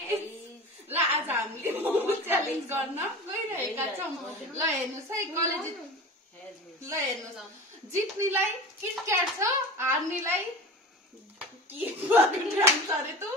ल आज हामीले च्यालेन्ज गर्न गइरहेका छौँ। ल हेर्नुहोस् है कलेज ल हेर्नुहोस्। जित्नेलाई किटक्याट छ हार्नेलाई के डान्स अरे तँ।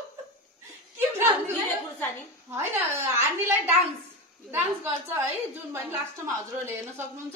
के डान्स होइन हार्नेलाई डान्स। डान्स गर्छ है जुन भने लास्टमा हजुरहरूले हेर्न सक्नुहुन्छ।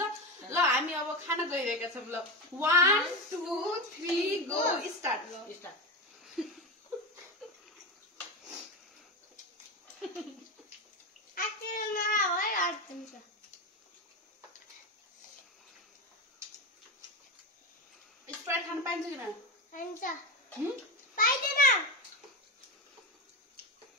ल हामी अब खाना गइरहेका छौँ। ल one two three go start Sprite खान पाइन्छ कि न हुँ?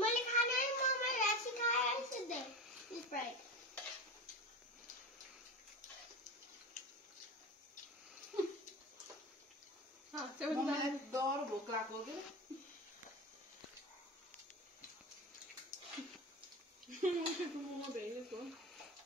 मैले खाना है ममा रासी खाएर सिधै स्प्राइट मम्मीलाई डर भोक लाग्यो कि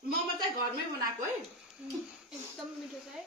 मोमो चाहिँ घरमै बनाएको है। एकदम मिठो छ है।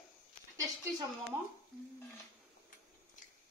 टेस्टी छ मोमो।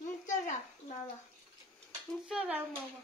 मिठो छ बाबा मिठो छ मोमो।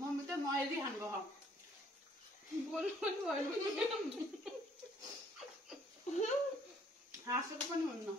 मम्मी त नहेरी खानुभयो हाँसेको पनि हुन्न।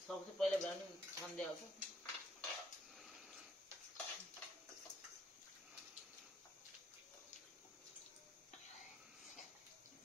सबसे पहिला भ्याउनु सन्देह आउँछ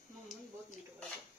मोमो पनि बहुत मिठो भएछ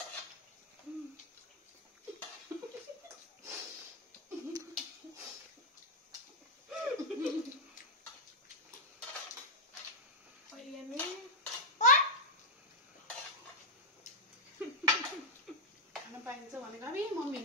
पाइन्छ भनेको हामी मम्मी?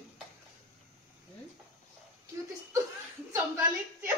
त्यो त्यस्तो चम्काले त्यो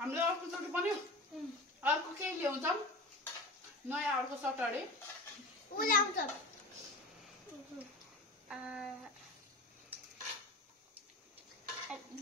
हामीले अर्कोचोटि पनि अर्को केही ल्याउँछौँ नयाँ अर्को सटरडे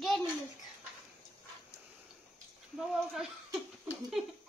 डेड मिल्क मैले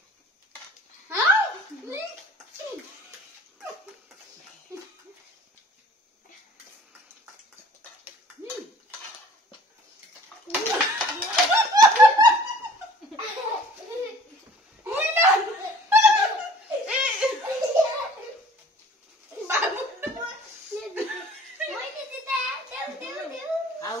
आऊ।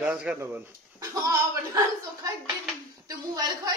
डान्स गर्नु भन्नु अब डान्स खै त्यो मोबाइल खै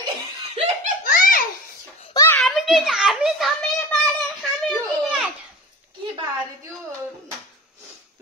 के बारे त्यो?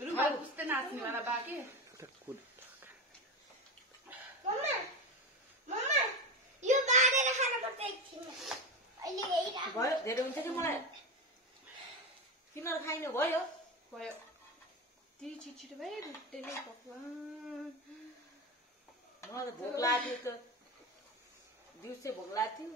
रुमाल उस्तै नाच्नेवाला बा के मम्मा मम्मा यो राख भयो। धेरै हुन्छ कि मलाई तिनीहरू खाइने भयो भयो मलाई त भोक लाग्यो त। दिउँसै भोक लाग्थ्यो।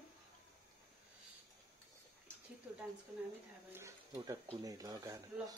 छिटो डान्सको नामै थाहा भएन। एउटा कुनै लगाएर ल।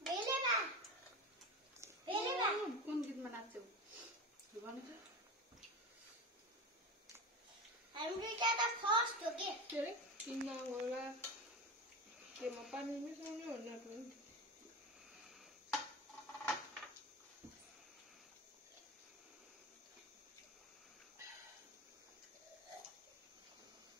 बेलेमा। बेलेमा। कुन गीतमा नाच्छौ भन्नु त। हामी दुईटा त फर्स्ट हो के?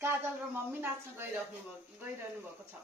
काजल र मम्मी नाच्न गइराख्नु भएको गइरहनु भएको छ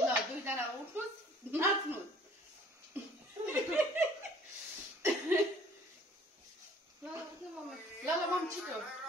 ल दुईजना उठ्नुहोस् नाच्नुहोस् ल ल मम्मी छिटो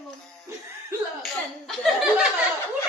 ल ल ल, ल, उठेर उठेर